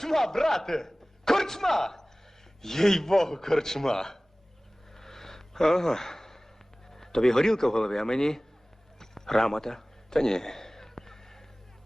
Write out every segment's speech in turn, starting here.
Корчма, брате! Корчма! Їй богу, корчма. Ага. Тобі горілка в голові, а мені грамота. Та ні.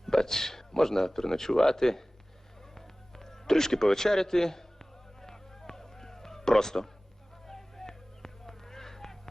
Бач, можна переночувати, трішки повечеряти. Просто.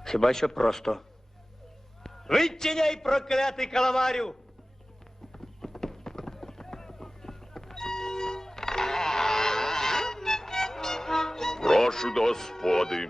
Хіба що просто. Відчиняй проклятий каламарю! Прошу до господи.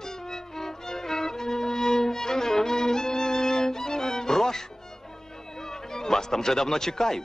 Прошу. Вас там вже давно чекають.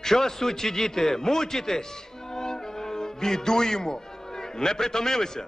Що, сучі діти, мучитесь? Бідуємо. Не притомилися?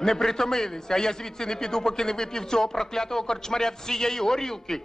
Не притомилися, а я звідси не піду, поки не вип'ів цього проклятого корчмаря всієї горілки.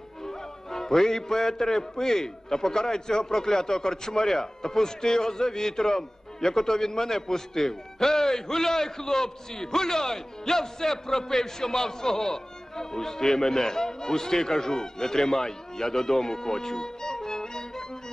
Пий, Петре, пий, та покарай цього проклятого корчмаря, та пусти його за вітром, як ото він мене пустив. Гей, гуляй, хлопці, гуляй! Я все пропив, що мав свого. Пусти мене, пусти, кажу, не тримай, я додому хочу.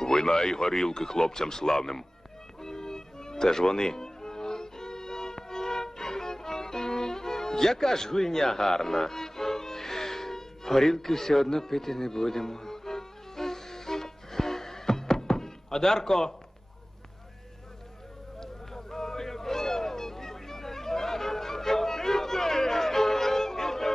Вина і горілки хлопцям славним. Це ж вони. Яка ж гульня гарна. Горілки все одно пити не будемо. Одарко,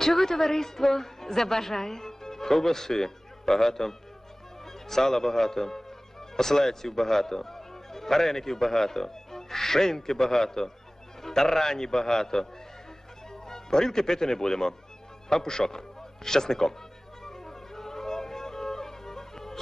Чого товариство забажає? Ковбаси багато, сала багато, ослеців багато, вареників багато, шинки багато, тарані багато. Горілки пити не будемо. Пампушок з часником.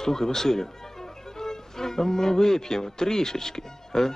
Слухай, Василю, а ми вип'ємо трішечки. А?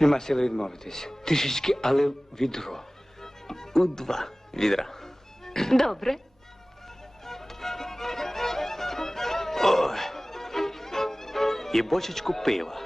Нема сили відмовитись. Трішечки, але відро. У два відра. Добре. І бочечку пива.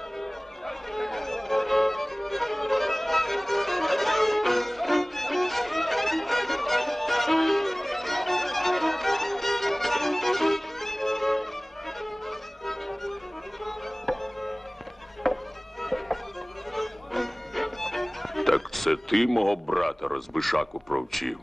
Так це ти мого брата розбишаку провчив.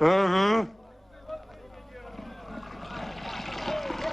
Ага.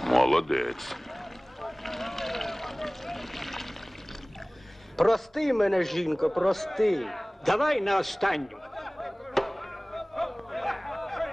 Молодець. Прости мене, жінко, прости. Давай на останню.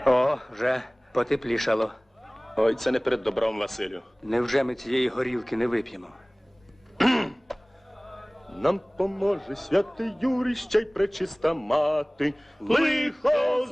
О, вже потеплішало. Ой, це не перед добром, Василю. Невже ми цієї горілки не вип'ємо? Нам поможе святий Юрій, ще й пречиста мати, лихо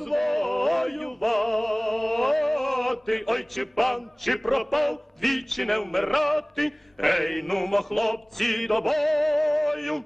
звоювати. Ой, чи пан, чи пропав, двічі не вмирати. Ей, нумо, хлопці, до бою.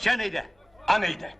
Ще не йде. А не йде.